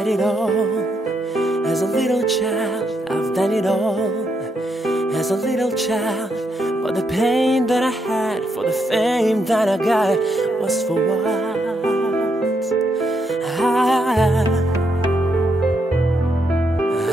had it all. As a little child, I've done it all. As a little child, but the pain that I had for the fame that I got was for what? I,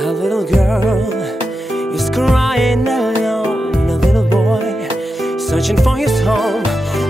a little girl is crying alone. A little boy searching for his home,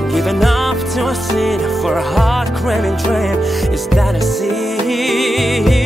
giving up a sin for a heart craving dream. Is that a seed?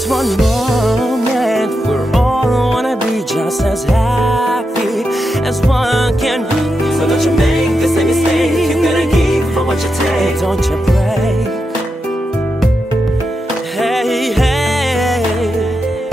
Just one moment. We're all wanna be just as happy as one can be. So don't you make the same mistake. You gotta give for what you take. Don't you break. Hey, hey.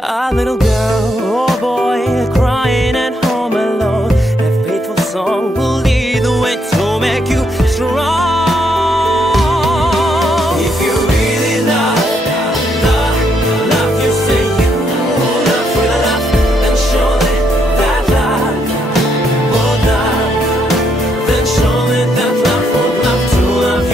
A little girl, oh boy, crying at home alone. A faithful song will lead the way to make you strong.